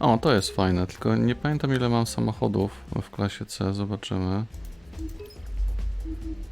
O, to jest fajne, tylko nie pamiętam ile mam samochodów w klasie C, zobaczymy.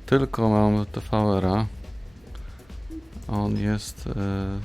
Tylko mam TVR-a. On jest... e,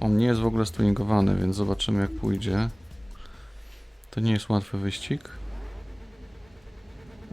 On nie jest w ogóle stuningowany, więc zobaczymy jak pójdzie. To nie jest łatwy wyścig.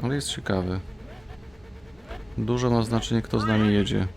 Ale jest ciekawy. Dużo ma znaczenie kto z nami jedzie.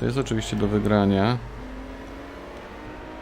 To jest oczywiście do wygrania.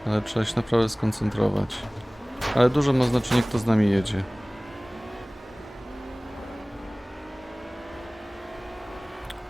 Ale trzeba się naprawdę skoncentrować. Ale dużo ma znaczenie kto z nami jedzie.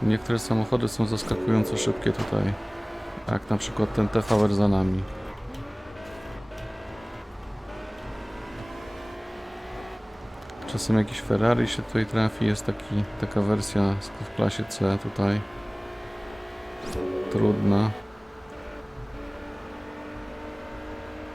Niektóre samochody są zaskakująco szybkie tutaj. Jak na przykład ten TVR za nami. Czasem jakiś Ferrari się tutaj trafi. Jest taki, taka wersja w klasie C tutaj. Trudna.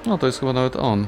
No to jest chyba nawet on.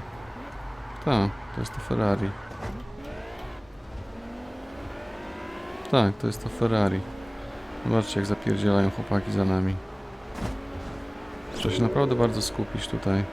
Tak, to jest to Ferrari. Tak, to jest to Ferrari. Zobaczcie jak zapierdzielają chłopaki za nami. Trzeba się naprawdę bardzo skupić tutaj.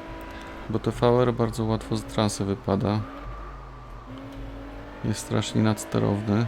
Bo TVR bardzo łatwo z trasy wypada. Jest strasznie nadsterowny.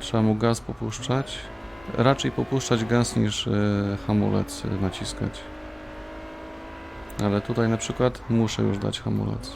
Trzeba mu gaz popuszczać. Raczej popuszczać gaz niż e, hamulec e, naciskać. Ale tutaj na przykład muszę już dać hamulec.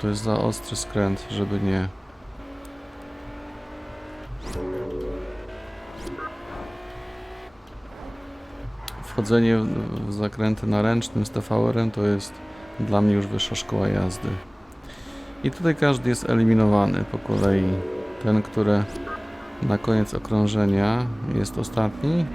To jest za ostry skręt, żeby nie. Wchodzenie w zakręty na ręcznym z TVR-em to jest dla mnie już wyższa szkoła jazdy. I tutaj każdy jest eliminowany po kolei. Ten, który na koniec okrążenia jest ostatni,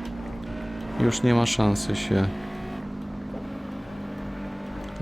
już nie ma szansy się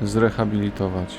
zrehabilitować.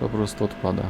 Po prostu odpada.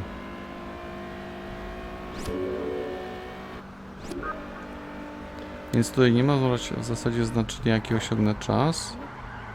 Więc tutaj nie ma w zasadzie znaczenia jaki osiągnę czas,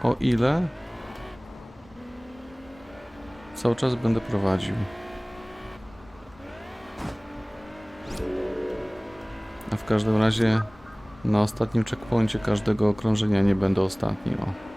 o ile cały czas będę prowadził. W każdym razie na ostatnim checkpoincie każdego okrążenia nie będę ostatni. O.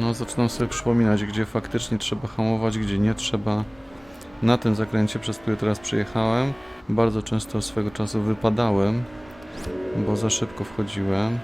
No, zaczynam sobie przypominać, gdzie faktycznie trzeba hamować, gdzie nie trzeba. Na tym zakręcie, przez który teraz przyjechałem, bardzo często swego czasu wypadałem, bo za szybko wchodziłem.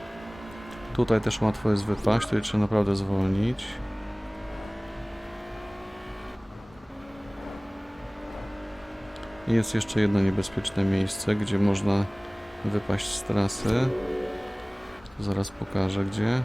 Tutaj też łatwo jest wypaść, tutaj trzeba naprawdę zwolnić. Jest jeszcze jedno niebezpieczne miejsce, gdzie można wypaść z trasy. Zaraz pokażę gdzie.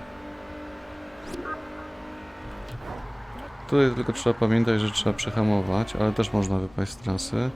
Tutaj tylko trzeba pamiętać, że trzeba przehamować, ale też można wypaść z trasy.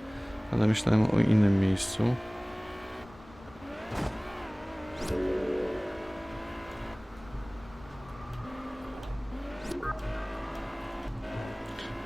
Ale myślałem o innym miejscu.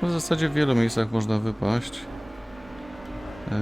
No w zasadzie w wielu miejscach można wypaść. E,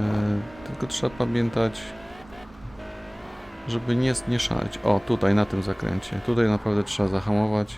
tylko trzeba pamiętać, żeby nie, nie szaleć. O, tutaj na tym zakręcie. Tutaj naprawdę trzeba zahamować.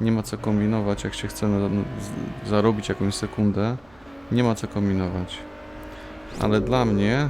Nie ma co kombinować, jak się chce na, z- zarobić jakąś sekundę. Nie ma co kombinować. Ale dla mnie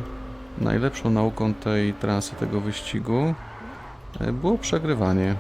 najlepszą nauką tej trasy, tego wyścigu e, było przegrywanie.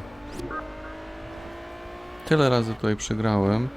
Tyle razy tutaj przegrałem,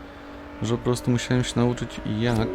że po prostu musiałem się nauczyć jak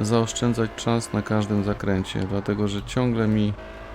zaoszczędzać czas na każdym zakręcie, dlatego że ciągle mi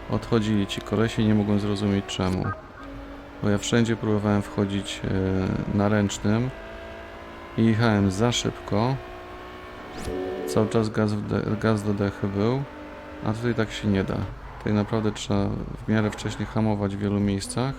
odchodzili ci kolesie i nie mogłem zrozumieć czemu. Bo ja wszędzie próbowałem wchodzić e, na ręcznym i jechałem za szybko. Cały czas gaz, gaz do dechy był, a tutaj tak się nie da. Tutaj naprawdę trzeba w miarę wcześnie hamować w wielu miejscach.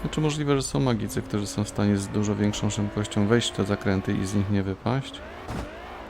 Znaczy możliwe, że są magicy, którzy są w stanie z dużo większą szybkością wejść w te zakręty i z nich nie wypaść.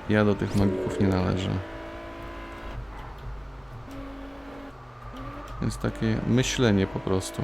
Ja do tych magików nie należę. Więc takie myślenie po prostu.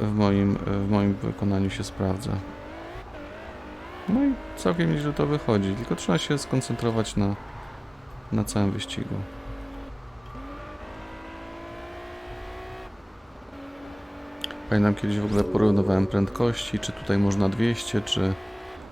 W moim, w moim wykonaniu się sprawdza. No i całkiem nieźle to wychodzi, tylko trzeba się skoncentrować na, na całym wyścigu. Pamiętam kiedyś w ogóle porównywałem prędkości, czy tutaj można 200, czy,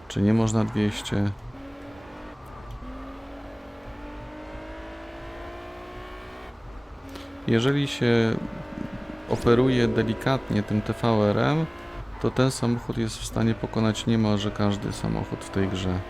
czy nie można 200. Jeżeli się operuje delikatnie tym TVR-em, to ten samochód jest w stanie pokonać niemalże każdy samochód w tej grze.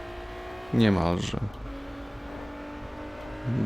Niemalże.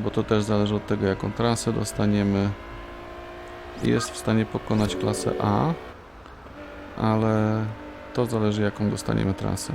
Bo to też zależy od tego, jaką trasę dostaniemy. Jest w stanie pokonać klasę A, ale to zależy, jaką dostaniemy trasę.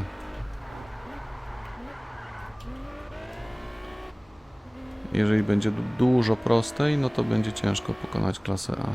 Jeżeli będzie du- dużo prostej, no to będzie ciężko pokonać klasę A.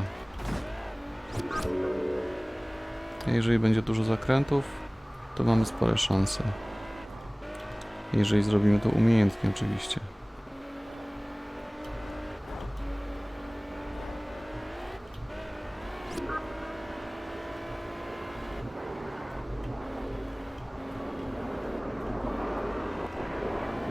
Jeżeli będzie dużo zakrętów, to mamy spore szanse. Jeżeli zrobimy to umiejętnie, oczywiście.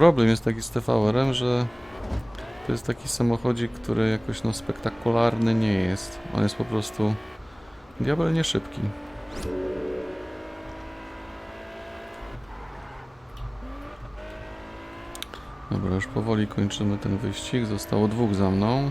Problem jest taki z TVR-em, że to jest taki samochodzik, który jakoś no spektakularny nie jest. On jest po prostu diabelnie szybki. Dobra, już powoli kończymy ten wyścig. Zostało dwóch za mną.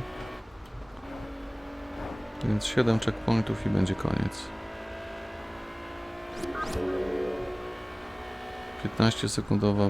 Więc 7 checkpointów i będzie koniec. 15 sekundowa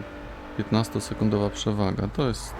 15-sekundowa przewaga. To jest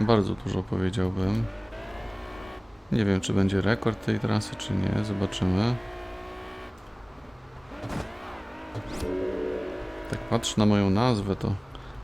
bardzo dużo, powiedziałbym. Nie wiem, czy będzie rekord tej trasy, czy nie. Zobaczymy. Tak patrzę na moją nazwę, to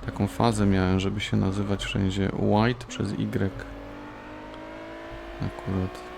taką fazę miałem, żeby się nazywać wszędzie White przez Y. Akurat.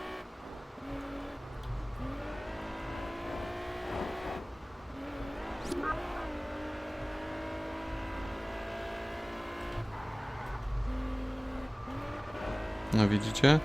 No widzicie?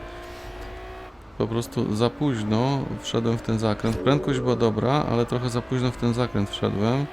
Po prostu za późno wszedłem w ten zakręt. Prędkość była dobra, ale trochę za późno w ten zakręt wszedłem.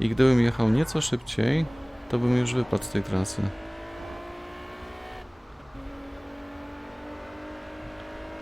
I gdybym jechał nieco szybciej, to bym już wypadł z tej trasy.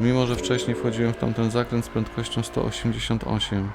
Mimo, że wcześniej wchodziłem w tamten zakręt z prędkością 188.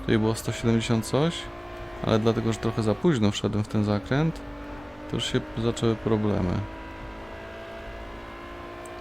Tutaj było 170 coś, ale dlatego, że trochę za późno wszedłem w ten zakręt, to już się zaczęły problemy.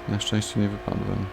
Na szczęście nie wypadłem.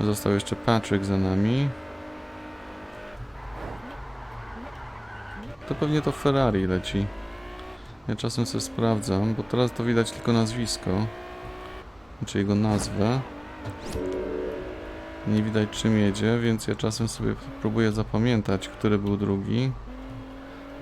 Został jeszcze Patrick za nami. To pewnie to Ferrari leci. Ja czasem sobie sprawdzam, bo teraz to widać tylko nazwisko. Znaczy jego nazwę. Nie widać czym jedzie, więc ja czasem sobie próbuję zapamiętać, który był drugi.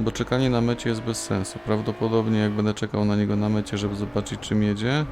Bo czekanie na mecie jest bez sensu. Prawdopodobnie jak będę czekał na niego na mecie, żeby zobaczyć czym jedzie,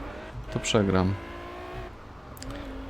to przegram.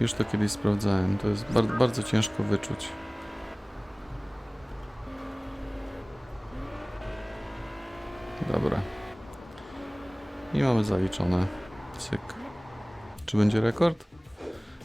Już to kiedyś sprawdzałem. To jest bardzo, bardzo ciężko wyczuć. Dobra. I mamy zaliczone. Cyk. Czy będzie rekord?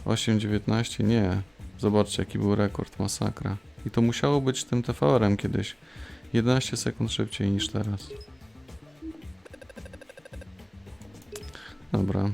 8.19? Nie. Zobaczcie jaki był rekord. Masakra. I to musiało być tym TVR-em kiedyś. 11 sekund szybciej niż teraz. Dobra.